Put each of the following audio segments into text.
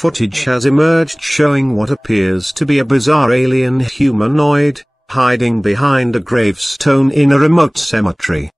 footage has emerged showing what appears to be a bizarre alien humanoid, hiding behind a gravestone in a remote cemetery.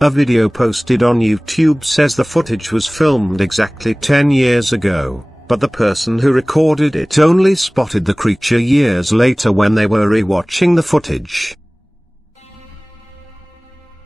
A video posted on YouTube says the footage was filmed exactly 10 years ago, but the person who recorded it only spotted the creature years later when they were re-watching the footage.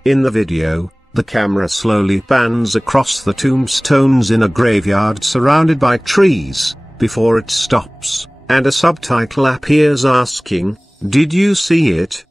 In the video, the camera slowly pans across the tombstones in a graveyard surrounded by trees, before it stops, and a subtitle appears asking, Did you see it?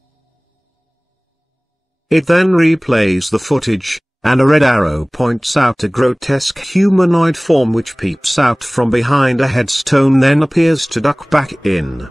It then replays the footage, and a red arrow points out a grotesque humanoid form which peeps out from behind a headstone then appears to duck back in.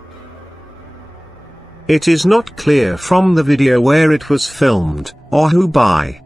It is not clear from the video where it was filmed, or who by.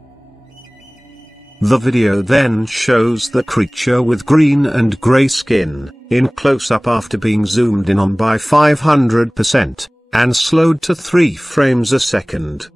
The video then shows the creature with green and grey skin, in close-up after being zoomed in on by 500%, and slowed to 3 frames a second.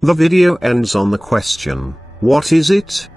The video ends on the question, what is it?